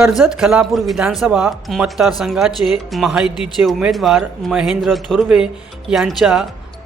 कर्जत खलापूर विधानसभा मतदारसंघाचे महायुतीचे उमेदवार महेंद्र थोरवे यांच्या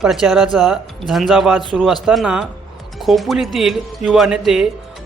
प्रचाराचा झंझावात सुरू असताना खोपोलीतील युवा नेते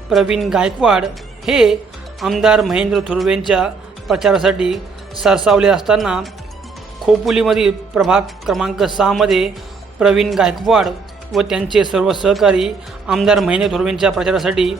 प्रवीण गायकवाड हे आमदार महेंद्र थोरवेंच्या प्रचारासाठी सरसावले असताना खोपोलीमधील प्रभाग क्रमांक सहामध्ये प्रवीण गायकवाड व त्यांचे सर्व सहकारी आमदार महेंद्र थोरवेंच्या प्रचारासाठी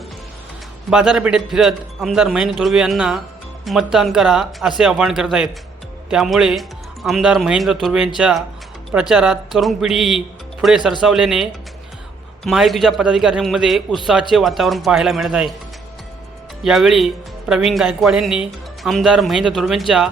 बाजारपेठेत फिरत आमदार महेंद्र थोरवे यांना मतदान करा असे आवाहन करत आहेत. त्यामुळे आमदार महेंद्र थोरवे यांच्या प्रचारात तरुण पिढीही पुढे सरसावल्याने माहितीच्या पदाधिकाऱ्यांमध्ये उत्साहाचे वातावरण पाहायला मिळत आहे. यावेळी प्रवीण गायकवाड यांनी आमदार महेंद्र थोरवेंच्या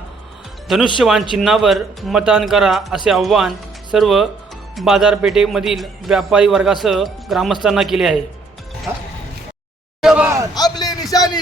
धनुष्यवान चिन्हावर मतदान करा असे आव्हान सर्व बाजारपेठेमधील व्यापारी वर्गासह ग्रामस्थांना केले आहे. आपली निशानी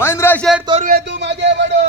महेंद्र शेठ तोरवे तुम आगे बढ़ो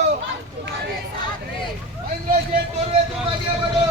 महेंद्र शेठ तोरवे तुम आगे बढ़ो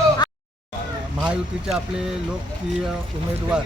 महायुतीचे आपले लोकप्रिय उमेदवार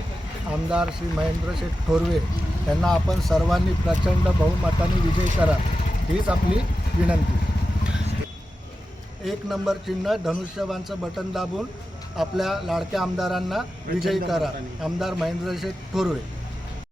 आमदार श्री महेंद्र शेठ थोरवे यांना आपण सर्वांनी प्रचंड बहुमताने विजयी करा हीच आपली विनंती. एक नंबर चिन्ह धनुष्यबाणचं बटन दाबून आपल्या लाडक्या आमदारांना विजयी करा आमदार महेंद्र शेठ थोरवे.